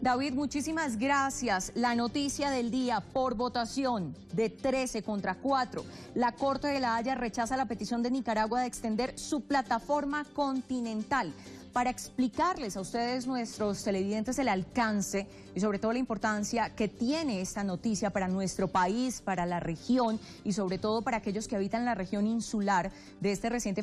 David, muchísimas gracias. La noticia del día por votación de 13 contra 4. La Corte de la Haya rechaza la petición de Nicaragua de extender su plataforma continental para explicarles a ustedes, nuestros televidentes, el alcance y sobre todo la importancia que tiene esta noticia para nuestro país, para la región y sobre todo para aquellos que habitan la región insular de este reciente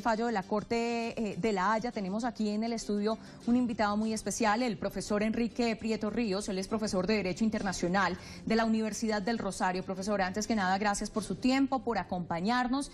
fallo de la Corte eh, de la Haya. Tenemos aquí en el estudio un invitado muy especial, el profesor Enrique Prieto Ríos. Él es profesor de Derecho Internacional de la Universidad del Rosario. Profesor, antes que nada, gracias por su tiempo, por acompañarnos.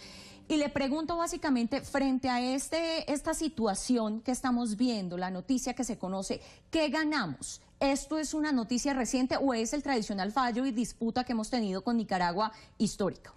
Y le pregunto básicamente, frente a este, esta situación que estamos viendo, la noticia que se conoce, ¿qué ganamos? ¿Esto es una noticia reciente o es el tradicional fallo y disputa que hemos tenido con Nicaragua histórico?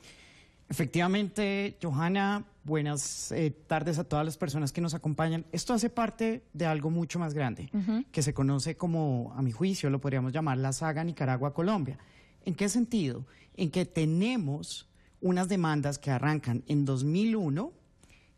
Efectivamente, Johanna, buenas eh, tardes a todas las personas que nos acompañan. Esto hace parte de algo mucho más grande, que se conoce como, a mi juicio, lo podríamos llamar la saga Nicaragua-Colombia. ¿En qué sentido? En que tenemos unas demandas que arrancan en 2001,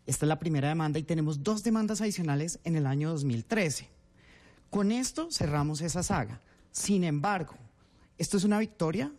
esta es la primera demanda, y tenemos dos demandas adicionales en el año 2013. Con esto cerramos esa saga. Sin embargo, esto es una victoria,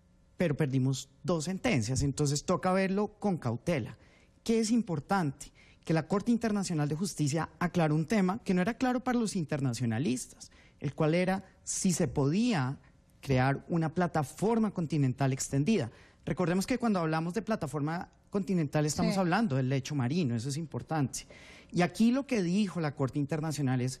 pero perdimos dos sentencias, entonces toca verlo con cautela. ¿Qué es importante? Que la Corte Internacional de Justicia aclaró un tema que no era claro para los internacionalistas, el cual era si se podía crear una plataforma continental extendida. Recordemos que cuando hablamos de plataforma continental estamos hablando del lecho marino, eso es importante. Y aquí lo que dijo la Corte Internacional es,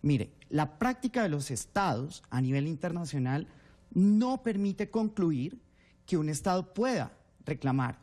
mire, la práctica de los estados a nivel internacional no permite concluir que un estado pueda reclamar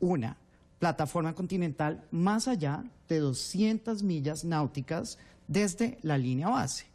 una plataforma continental más allá de 200 millas náuticas desde la línea base.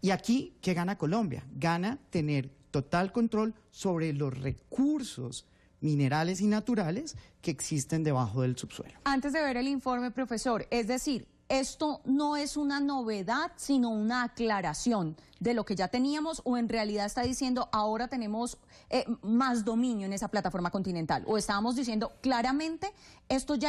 Y aquí, ¿qué gana Colombia? Gana tener total control sobre los recursos minerales y naturales que existen debajo del subsuelo. Antes de ver el informe, profesor, es decir, esto no es una novedad, sino una aclaración de lo que ya teníamos o en realidad está diciendo ahora tenemos eh, más dominio en esa plataforma continental o estábamos diciendo claramente esto ya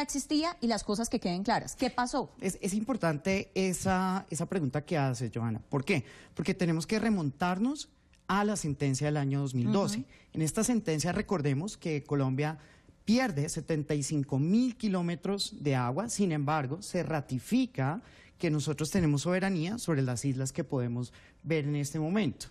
existía y las cosas que queden claras. ¿Qué pasó? Es, es importante esa, esa pregunta que hace Johanna. ¿Por qué? Porque tenemos que remontarnos a la sentencia del año 2012. En esta sentencia recordemos que Colombia pierde 75 mil kilómetros de agua, sin embargo, se ratifica que nosotros tenemos soberanía sobre las islas que podemos ver en este momento.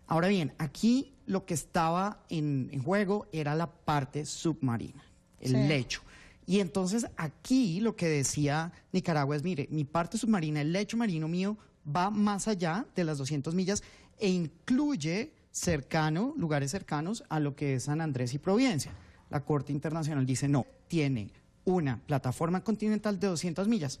Ahora bien, aquí lo que estaba en, juego era la parte submarina, el lecho. Y entonces aquí lo que decía Nicaragua es, mire, mi parte submarina, el lecho marino mío va más allá de las 200 millas e incluye cercano, lugares cercanos a lo que es San Andrés y Providencia. La Corte Internacional dice no, tiene una plataforma continental de 200 millas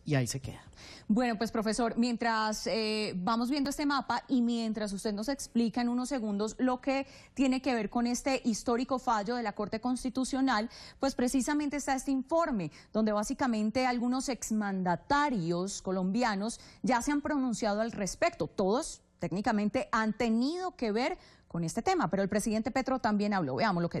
y ahí se queda. Bueno, pues profesor, mientras eh, vamos viendo este mapa y mientras usted nos explica en unos segundos lo que tiene que ver con este histórico fallo de la Corte Constitucional, pues precisamente está este informe donde básicamente algunos exmandatarios colombianos ya se han pronunciado al respecto, todos técnicamente han tenido que ver con este tema, pero el presidente Petro también habló. Veamos lo que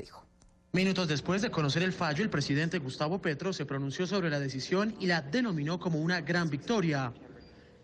dijo. Minutos después de conocer el fallo, el presidente Gustavo Petro se pronunció sobre la decisión y la denominó como una gran victoria.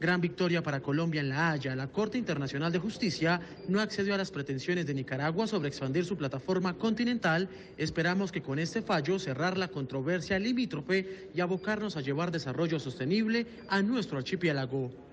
Gran victoria para Colombia en La Haya. La Corte Internacional de Justicia no accedió a las pretensiones de Nicaragua sobre expandir su plataforma continental. Esperamos que con este fallo cerrar la controversia limítrofe y abocarnos a llevar desarrollo sostenible a nuestro archipiélago.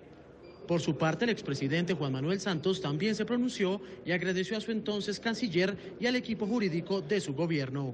Por su parte, el expresidente Juan Manuel Santos también se pronunció y agradeció a su entonces canciller y al equipo jurídico de su gobierno.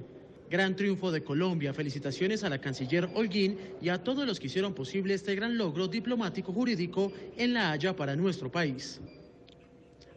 Gran triunfo de Colombia. Felicitaciones a la canciller Holguín y a todos los que hicieron posible este gran logro diplomático jurídico en La Haya para nuestro país.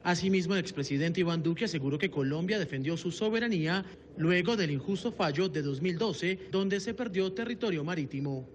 Asimismo, el expresidente Iván Duque aseguró que Colombia defendió su soberanía luego del injusto fallo de 2012, donde se perdió territorio marítimo.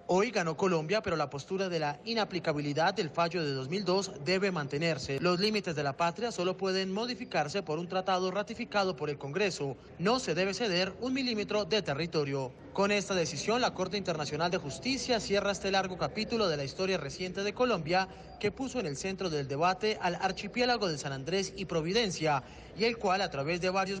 Hoy ganó Colombia, pero la postura de la inaplicabilidad del fallo de 2002 debe mantenerse. Los límites de la patria solo pueden modificarse por un tratado ratificado por el Congreso. No se debe ceder un milímetro de territorio. Con esta decisión, la Corte Internacional de Justicia cierra este largo capítulo de la historia reciente de Colombia que puso en el centro del debate al archipiélago de San Andrés y Providencia y el cual a través de varios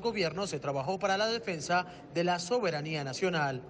gobiernos se trabajó para la defensa de la soberanía nacional.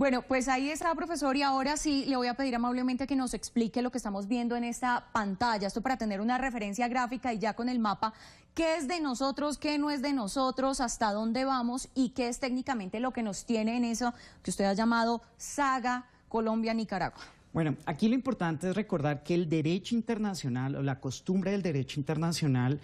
Bueno, pues ahí está, profesor, y ahora sí le voy a pedir amablemente que nos explique lo que estamos viendo en esta pantalla, esto para tener una referencia gráfica y ya con el mapa, qué es de nosotros, qué no es de nosotros, hasta dónde vamos y qué es técnicamente lo que nos tiene en eso que usted ha llamado saga Colombia-Nicaragua. Bueno, aquí lo importante es recordar que el derecho internacional o la costumbre del derecho internacional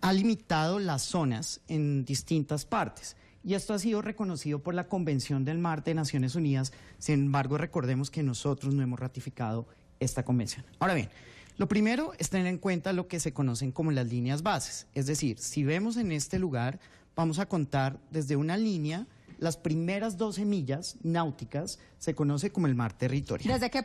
ha limitado las zonas en distintas partes. Y esto ha sido reconocido por la Convención del Mar de Naciones Unidas. Sin embargo, recordemos que nosotros no hemos ratificado esta convención. Ahora bien, lo primero es tener en cuenta lo que se conocen como las líneas bases. Es decir, si vemos en este lugar, vamos a contar desde una línea las primeras 12 millas náuticas se conoce como el mar territorial. ¿Desde qué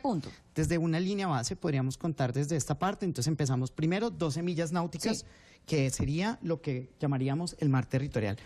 punto? Desde una línea base podríamos contar desde esta parte. Entonces empezamos primero 12 millas náuticas, que sería lo que llamaríamos el mar territorial.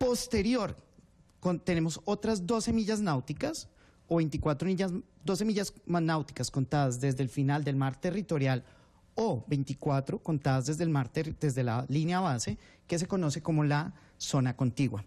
Posterior, tenemos otras 12 millas náuticas o 24 millas, 12 millas náuticas contadas desde el final del mar territorial o 24 contadas desde, el mar desde la línea base, que se conoce como la zona contigua.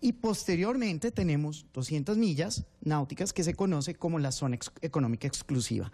Y posteriormente tenemos 200 millas náuticas que se conoce como la zona económica exclusiva.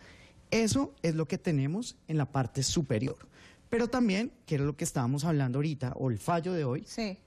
Eso es lo que tenemos en la parte superior. Pero también, que era lo que estábamos hablando ahorita, o el fallo de hoy,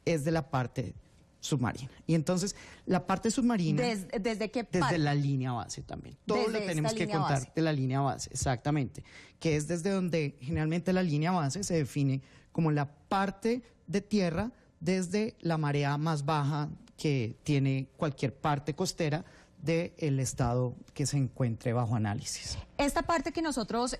es de la parte submarina. Y entonces, la parte submarina... ¿Desde, qué parte? Desde la línea base también. Todo lo tenemos que contar de la línea base, exactamente. Que es desde donde generalmente la línea base se define como la parte de tierra desde la marea más baja que tiene cualquier parte costera del estado que se encuentre bajo análisis. Esta parte que nosotros,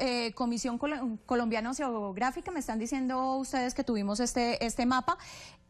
eh, Comisión Colombiana Oceanográfica, me están diciendo ustedes que tuvimos este, este mapa,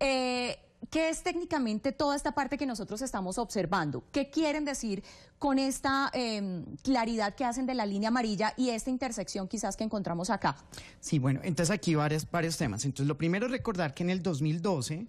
eh, ¿qué es técnicamente toda esta parte que nosotros estamos observando? ¿Qué quieren decir con esta em, claridad que hacen de la línea amarilla y esta intersección quizás que encontramos acá? Sí, bueno, entonces aquí varios, varios temas. Entonces, lo primero es recordar que en el 2012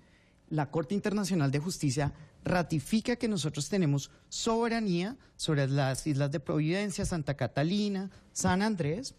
la Corte Internacional de Justicia ratifica que nosotros tenemos soberanía sobre las islas de Providencia, Santa Catalina, San Andrés,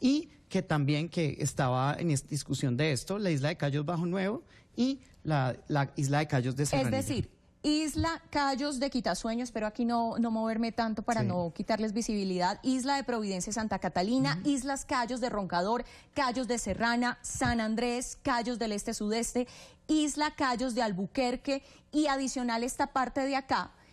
y que también que estaba en discusión de esto, la isla de Cayos Bajo Nuevo y la, isla de Cayos de Serranilla. Es decir, Isla Cayos de Quitasueño, espero aquí no, no moverme tanto para no quitarles visibilidad. Isla de Providencia Santa Catalina, Islas Cayos de Roncador, Cayos de Serrana, San Andrés, Cayos del Este Sudeste, Isla Cayos de Albuquerque y adicional esta parte de acá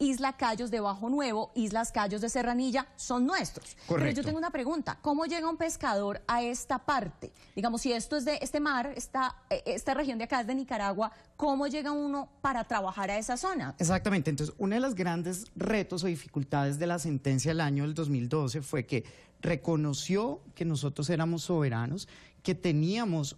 Isla Cayos de Bajo Nuevo, Islas Cayos de Serranilla, son nuestros. Correcto. Pero yo tengo una pregunta, ¿cómo llega un pescador a esta parte? Digamos, si esto es de este mar, esta, eh, esta región de acá es de Nicaragua, ¿cómo llega uno para trabajar a esa zona? Exactamente, entonces uno de los grandes retos o dificultades de la sentencia del año del 2012 fue que reconoció que nosotros éramos soberanos, que teníamos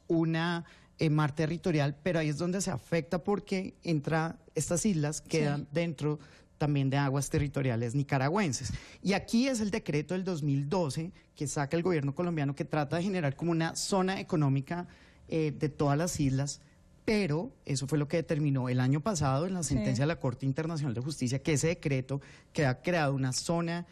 una eh, mar territorial, pero ahí es donde se afecta porque entra estas islas quedan dentro también de aguas territoriales nicaragüenses. Y aquí es el decreto del 2012 que saca el gobierno colombiano que trata de generar como una zona económica eh, de todas las islas, pero eso fue lo que determinó el año pasado en la sentencia de la Corte Internacional de Justicia, que ese decreto que ha creado una zona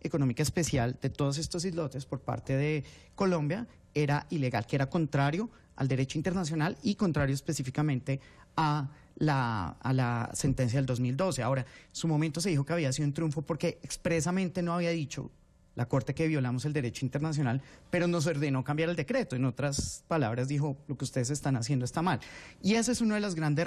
económica especial de todos estos islotes por parte de Colombia era ilegal, que era contrario al derecho internacional y contrario específicamente a la, a la sentencia del 2012. Ahora, en su momento se dijo que había sido un triunfo porque expresamente no había dicho la Corte que violamos el derecho internacional, pero nos ordenó cambiar el decreto. En otras palabras, dijo, lo que ustedes están haciendo está mal. Y ese es uno de los grandes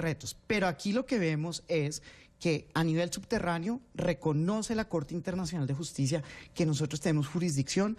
retos. Pero aquí lo que vemos es que a nivel subterráneo reconoce la Corte Internacional de Justicia que nosotros tenemos jurisdicción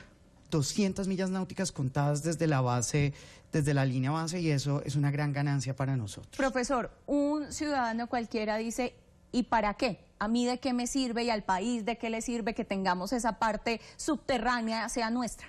200 millas náuticas contadas desde la base, desde la línea base, y eso es una gran ganancia para nosotros. Profesor, un ciudadano cualquiera dice, ¿y para qué? ¿A mí de qué me sirve y al país de qué le sirve que tengamos esa parte subterránea sea nuestra?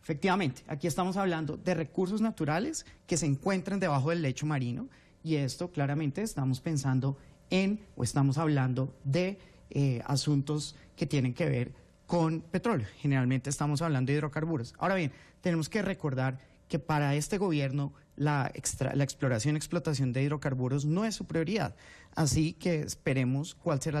Efectivamente, aquí estamos hablando de recursos naturales que se encuentran debajo del lecho marino y esto claramente estamos pensando en o estamos hablando de eh, asuntos que tienen que ver con petróleo. Generalmente estamos hablando de hidrocarburos. Ahora bien, tenemos que recordar que para este gobierno la, la exploración y explotación de hidrocarburos no es su prioridad. Así que esperemos cuál será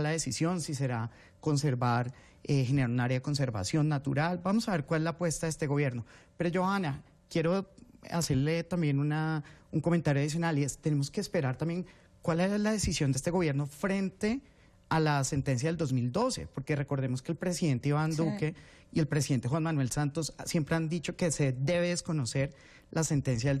la decisión, si será conservar, eh, generar un área de conservación natural. Vamos a ver cuál es la apuesta de este gobierno. Pero Johanna, quiero hacerle también una, un comentario adicional y es, tenemos que esperar también cuál es la decisión de este gobierno frente a la sentencia del 2012, porque recordemos que el presidente Iván Duque y el presidente Juan Manuel Santos siempre han dicho que se debe desconocer la sentencia del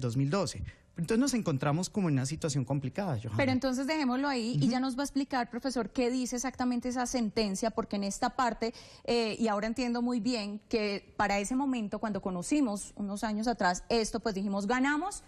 2012. Entonces nos encontramos como en una situación complicada. Johanna. Pero entonces dejémoslo ahí y ya nos va a explicar, profesor, qué dice exactamente esa sentencia, porque en esta parte, eh, y ahora entiendo muy bien que para ese momento, cuando conocimos unos años atrás esto, pues dijimos, ganamos,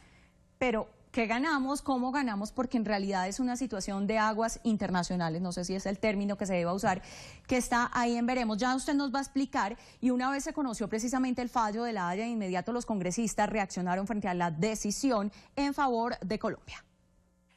pero ¿Qué ganamos? ¿Cómo ganamos? Porque en realidad es una situación de aguas internacionales, no sé si es el término que se deba usar, que está ahí en veremos. Ya usted nos va a explicar y una vez se conoció precisamente el fallo de la Haya, de inmediato los congresistas reaccionaron frente a la decisión en favor de Colombia.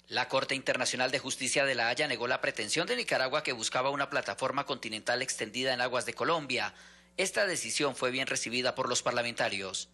La Corte Internacional de Justicia de La Haya negó la pretensión de Nicaragua que buscaba una plataforma continental extendida en aguas de Colombia. Esta decisión fue bien recibida por los parlamentarios.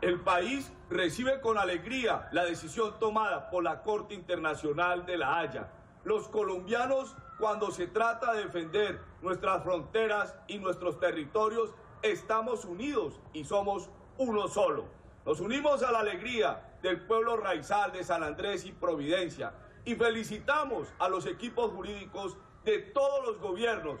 El país recibe con alegría la decisión tomada por la Corte Internacional de La Haya. Los colombianos, cuando se trata de defender nuestras fronteras y nuestros territorios, estamos unidos y somos uno solo. Nos unimos a la alegría del pueblo raizal de San Andrés y Providencia y felicitamos a los equipos jurídicos de todos los gobiernos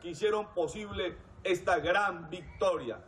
que hicieron posible esta gran victoria.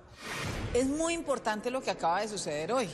Es muy importante lo que acaba de suceder hoy,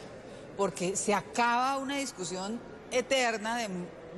porque se acaba una discusión eterna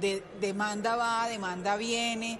de, demanda va, demanda viene,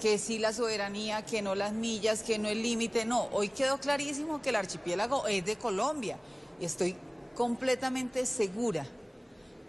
que sí la soberanía, que no las millas, que no el límite. No, hoy quedó clarísimo que el archipiélago es de Colombia y estoy completamente segura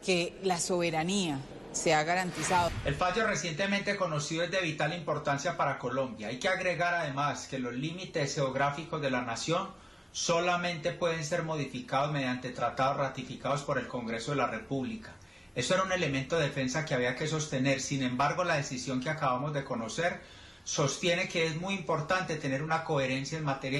que la soberanía, se ha garantizado. El fallo recientemente conocido es de vital importancia para Colombia. Hay que agregar además que los límites geográficos de la nación solamente pueden ser modificados mediante tratados ratificados por el Congreso de la República. Eso era un elemento de defensa que había que sostener. Sin embargo, la decisión que acabamos de conocer sostiene que es muy importante tener una coherencia en materia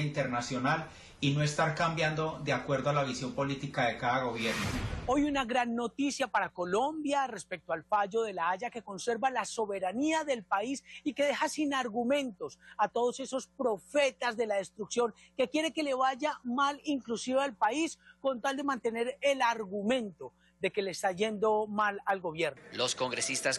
internacional y no estar cambiando de acuerdo a la visión política de cada gobierno. Hoy una gran noticia para Colombia respecto al fallo de la Haya que conserva la soberanía del país y que deja sin argumentos a todos esos profetas de la destrucción que quiere que le vaya mal inclusive al país con tal de mantener el argumento de que le está yendo mal al gobierno. Los congresistas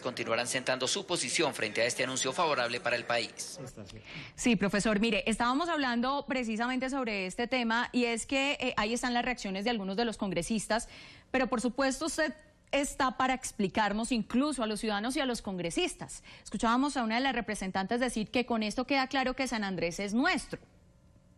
continuarán sentando su posición frente a este anuncio favorable para el país. Sí, profesor, mire, estábamos hablando precisamente sobre este tema y es que eh, ahí están las reacciones de algunos de los congresistas, pero por supuesto usted está para explicarnos incluso a los ciudadanos y a los congresistas. Escuchábamos a una de las representantes decir que con esto queda claro que San Andrés es nuestro.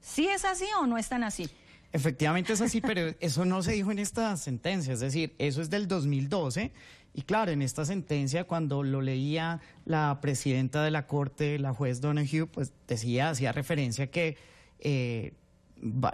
¿Sí es así o no es tan así? Efectivamente es así, pero eso no se dijo en esta sentencia, es decir, eso es del 2012 y claro, en esta sentencia cuando lo leía la presidenta de la Corte, la juez Donahue, pues decía, hacía referencia que eh,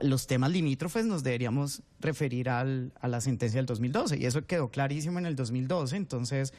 los temas limítrofes nos deberíamos referir al, a la sentencia del 2012 y eso quedó clarísimo en el 2012, entonces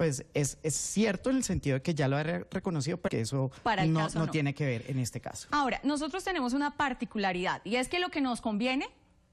pues es, cierto en el sentido de que ya lo ha reconocido, pero que eso no, no, tiene que ver en este caso. Ahora, nosotros tenemos una particularidad y es que lo que nos conviene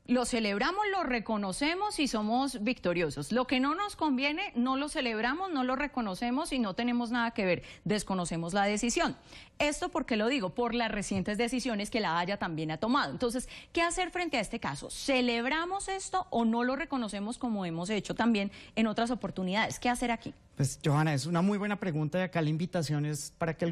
lo celebramos, lo reconocemos y somos victoriosos. Lo que no nos conviene, no lo celebramos, no lo reconocemos y no tenemos nada que ver, desconocemos la decisión. Esto porque lo digo, por las recientes decisiones que la Haya también ha tomado. Entonces, ¿qué hacer frente a este caso? ¿Celebramos esto o no lo reconocemos como hemos hecho también en otras oportunidades? ¿Qué hacer aquí? Pues, Johanna, es una muy buena pregunta y acá la invitación es para que el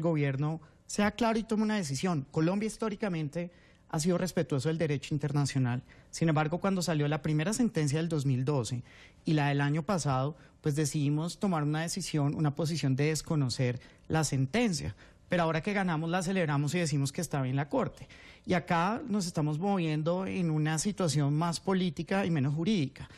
gobierno sea claro y tome una decisión. Colombia históricamente ha sido respetuoso del derecho internacional. Sin embargo, cuando salió la primera sentencia del 2012 y la del año pasado, pues decidimos tomar una decisión, una posición de desconocer la sentencia. Pero ahora que ganamos la celebramos y decimos que estaba en la Corte. Y acá nos estamos moviendo en una situación más política y menos jurídica.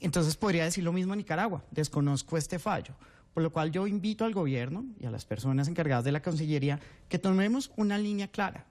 Entonces podría decir lo mismo en Nicaragua, desconozco este fallo. Por lo cual yo invito al gobierno y a las personas encargadas de la Cancillería que tomemos una línea clara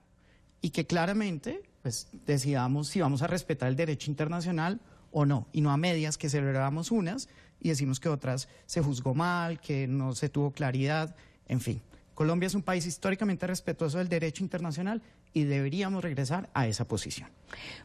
y que claramente pues, decidamos si vamos a respetar el derecho internacional o no, y no a medias que celebramos unas y decimos que otras se juzgó mal, que no se tuvo claridad, en fin. Colombia es un país históricamente respetuoso del derecho internacional y deberíamos regresar a esa posición.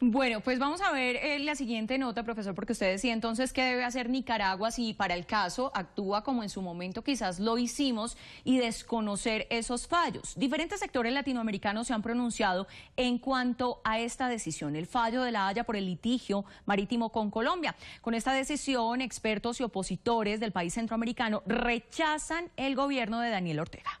Bueno, pues vamos a ver eh, la siguiente nota, profesor, porque usted decía entonces qué debe hacer Nicaragua si para el caso actúa como en su momento quizás lo hicimos y desconocer esos fallos. Diferentes sectores latinoamericanos se han pronunciado en cuanto a esta decisión, el fallo de la Haya por el litigio marítimo con Colombia. Con esta decisión, expertos y opositores del país centroamericano rechazan el gobierno de Daniel Ortega.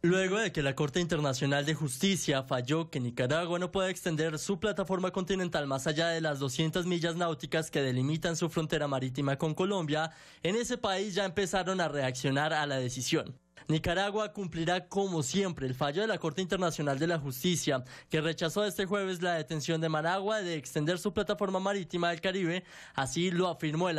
Luego de que la Corte Internacional de Justicia falló que Nicaragua no puede extender su plataforma continental más allá de las 200 millas náuticas que delimitan su frontera marítima con Colombia, en ese país ya empezaron a reaccionar a la decisión. Nicaragua cumplirá como siempre el fallo de la Corte Internacional de la Justicia, que rechazó este jueves la detención de Managua de extender su plataforma marítima del Caribe, así lo afirmó el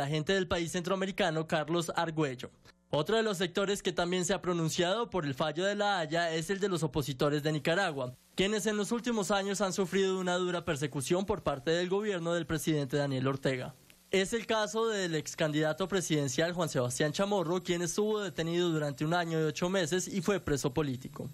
agente del país centroamericano Carlos Argüello. Otro de los sectores que también se ha pronunciado por el fallo de la Haya es el de los opositores de Nicaragua, quienes en los últimos años han sufrido una dura persecución por parte del gobierno del presidente Daniel Ortega. Es el caso del ex candidato presidencial Juan Sebastián Chamorro, quien estuvo detenido durante un año y ocho meses y fue preso político.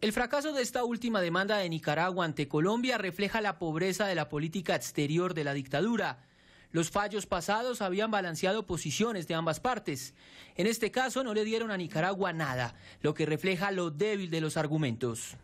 El fracaso de esta última demanda de Nicaragua ante Colombia refleja la pobreza de la política exterior de la dictadura. Los fallos pasados habían balanceado posiciones de ambas partes. En este caso no le dieron a Nicaragua nada, lo que refleja lo débil de los argumentos.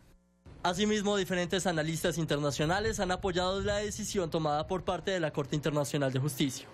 Asimismo, diferentes analistas internacionales han apoyado la decisión tomada por parte de la Corte Internacional de Justicia.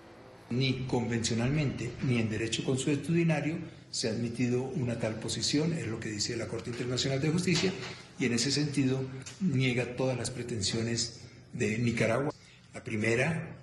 Ni convencionalmente ni en derecho consuetudinario se ha admitido una tal posición, es lo que dice la Corte Internacional de Justicia, y en ese sentido niega todas las pretensiones de Nicaragua. La primera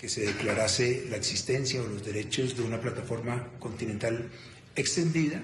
que se declarase la existencia o los derechos de una plataforma continental extendida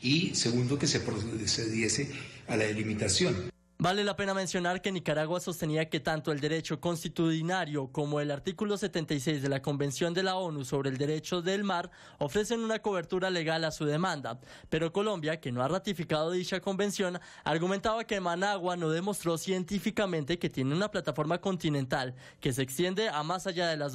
y segundo que se procediese a la delimitación. Vale la pena mencionar que Nicaragua sostenía que tanto el derecho constitucionario como el artículo 76 de la Convención de la ONU sobre el Derecho del Mar ofrecen una cobertura legal a su demanda, pero Colombia, que no ha ratificado dicha convención, argumentaba que Managua no demostró científicamente que tiene una plataforma continental que se extiende a más allá de las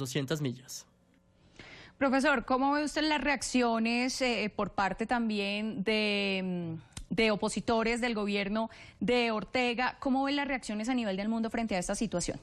200 millas. Profesor, ¿cómo ve usted las reacciones eh, por parte también de mm, de opositores del gobierno de Ortega. ¿Cómo ven las reacciones a nivel del mundo frente a esta situación?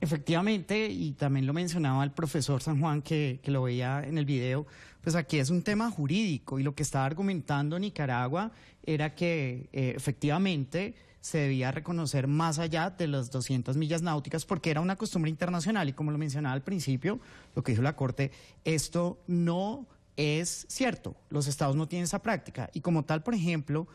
Efectivamente, y también lo mencionaba el profesor San Juan que, lo veía en el video, pues aquí es un tema jurídico y lo que estaba argumentando Nicaragua era que eh, efectivamente se debía reconocer más allá de las 200 millas náuticas porque era una costumbre internacional y como lo mencionaba al principio, lo que dijo la Corte, esto no es cierto, los estados no tienen esa práctica. Y como tal, por ejemplo,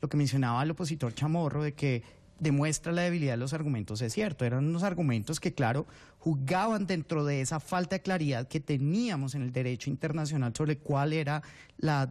lo que mencionaba el opositor Chamorro de que demuestra la debilidad de los argumentos es cierto. Eran unos argumentos que, claro, jugaban dentro de esa falta de claridad que teníamos en el derecho internacional sobre cuál era la,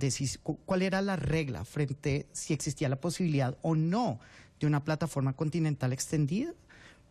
cuál era la regla frente si existía la posibilidad o no de una plataforma continental extendida.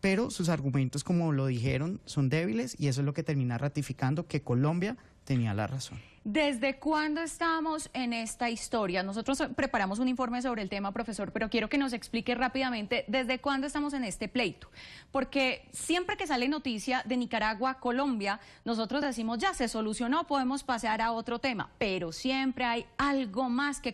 Pero sus argumentos, como lo dijeron, son débiles y eso es lo que termina ratificando que Colombia tenía la razón. ¿Desde cuándo estamos en esta historia? Nosotros preparamos un informe sobre el tema, profesor, pero quiero que nos explique rápidamente desde cuándo estamos en este pleito. Porque siempre que sale noticia de Nicaragua, Colombia, nosotros decimos ya se solucionó, podemos pasar a otro tema, pero siempre hay algo más que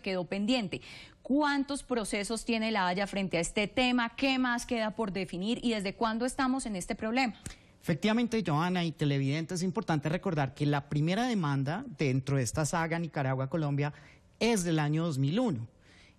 quedó pendiente. ¿Cuántos procesos tiene la Haya frente a este tema? ¿Qué más queda por definir? ¿Y desde cuándo estamos en este problema? Efectivamente, Joana y televidentes, es importante recordar que la primera demanda dentro de esta saga Nicaragua-Colombia es del año 2001.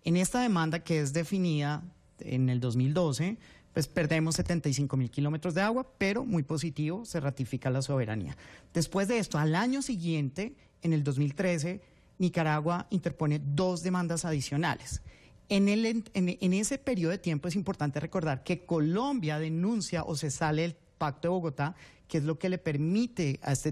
En esta demanda que es definida en el 2012, pues perdemos 75 mil kilómetros de agua, pero muy positivo, se ratifica la soberanía. Después de esto, al año siguiente, en el 2013, Nicaragua interpone dos demandas adicionales. En, en, ese periodo de tiempo es importante recordar que Colombia denuncia o se sale el Pacto de Bogotá, que es lo que le permite a este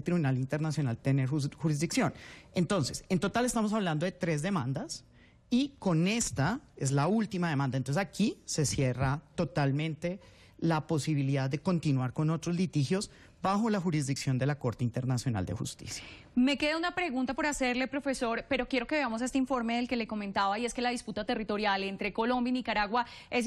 Tribunal Internacional tener jurisdicción. Entonces, en total estamos hablando de tres demandas y con esta es la última demanda. Entonces aquí se cierra totalmente la posibilidad de continuar con otros litigios bajo la jurisdicción de la Corte Internacional de Justicia. Me queda una pregunta por hacerle, profesor, pero quiero que veamos este informe del que le comentaba y es que la disputa territorial entre Colombia y Nicaragua es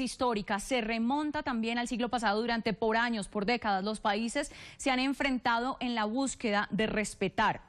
histórica, se remonta también al siglo pasado durante por años, por décadas. Los países se han enfrentado en la búsqueda de respetar,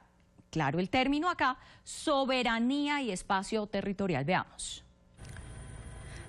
claro el término acá, soberanía y espacio territorial. Veamos.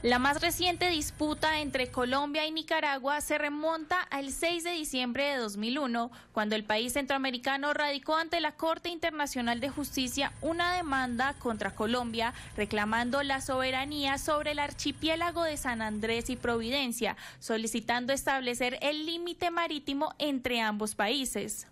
La más reciente disputa entre Colombia y Nicaragua se remonta al 6 de diciembre de 2001, cuando el país centroamericano radicó ante la Corte Internacional de Justicia una demanda contra Colombia reclamando la soberanía sobre el archipiélago de San Andrés y Providencia, solicitando establecer el límite marítimo entre ambos países.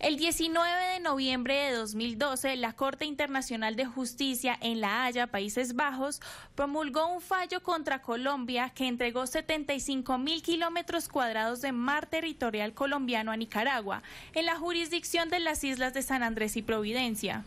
El 19 de noviembre de 2012, la Corte Internacional de Justicia en La Haya, Países Bajos, promulgó un fallo contra Colombia que entregó 75 mil kilómetros cuadrados de mar territorial colombiano a Nicaragua, en la jurisdicción de las islas de San Andrés y Providencia.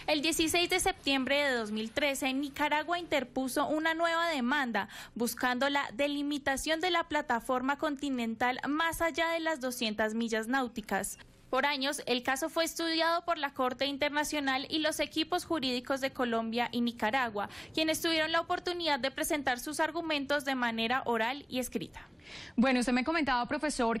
El 16 de septiembre de 2013, Nicaragua interpuso una nueva demanda buscando la delimitación de la plataforma continental más allá de las 200 millas náuticas. Por años, el caso fue estudiado por la Corte Internacional y los equipos jurídicos de Colombia y Nicaragua, quienes tuvieron la oportunidad de presentar sus argumentos de manera oral y escrita. Bueno, usted me comentaba, profesor,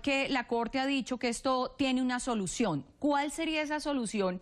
que la Corte ha dicho que esto tiene una solución. ¿Cuál sería esa solución?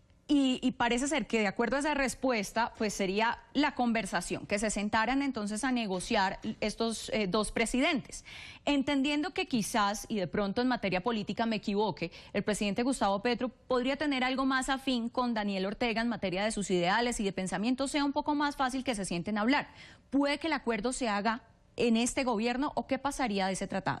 Y, parece ser que de acuerdo a esa respuesta, pues sería la conversación, que se sentaran entonces a negociar estos eh, dos presidentes. Entendiendo que quizás, y de pronto en materia política me equivoque, el presidente Gustavo Petro podría tener algo más afín con Daniel Ortega en materia de sus ideales y de pensamiento, sea un poco más fácil que se sienten a hablar. Puede que el acuerdo se haga en este gobierno o qué pasaría de ese tratado?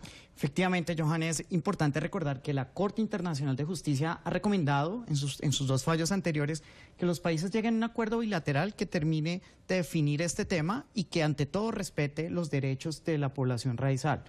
Efectivamente, Johan, es importante recordar que la Corte Internacional de Justicia ha recomendado en sus, dos fallos anteriores que los países lleguen a un acuerdo bilateral que termine de definir este tema y que ante todo respete los derechos de la población raizal.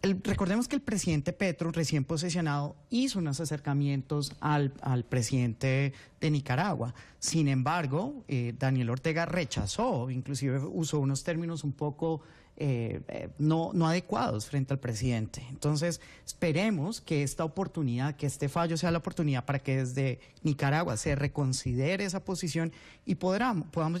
recordemos que el presidente Petro, recién posesionado, hizo unos acercamientos al, al presidente de Nicaragua. Sin embargo, eh, Daniel Ortega rechazó, inclusive usó unos términos un poco eh, eh, no, no adecuados frente al presidente. Entonces, esperemos que esta oportunidad, que este fallo sea la oportunidad para que desde Nicaragua se reconsidere esa posición y podamos, podamos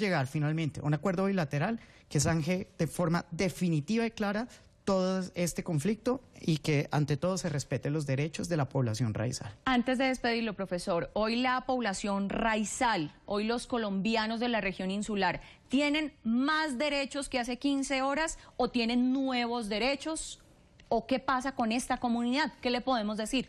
llegar finalmente a un acuerdo bilateral que zanje de forma definitiva y clara todo este conflicto y que ante todo se respeten los derechos de la población raizal. Antes de despedirlo, profesor, hoy la población raizal, hoy los colombianos de la región insular, ¿tienen más derechos que hace 15 horas o tienen nuevos derechos? ¿O qué pasa con esta comunidad? ¿Qué le podemos decir?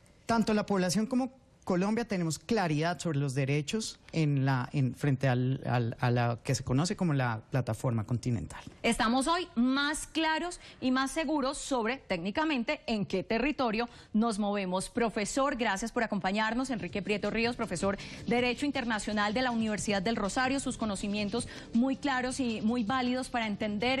Tanto la población como Colombia tenemos claridad sobre los derechos en la, en, frente al, a la que se conoce como la plataforma continental. Estamos hoy más claros y más seguros sobre técnicamente en qué territorio nos movemos. Profesor, gracias por acompañarnos. Enrique Prieto Ríos, profesor Derecho Internacional de la Universidad del Rosario. Sus conocimientos muy claros y muy válidos para entender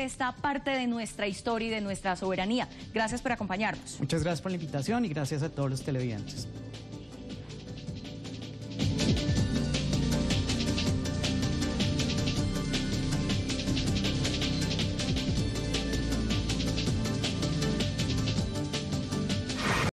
esta parte de nuestra historia y de nuestra soberanía. Gracias por acompañarnos. Muchas gracias por la invitación y gracias a todos los televidentes.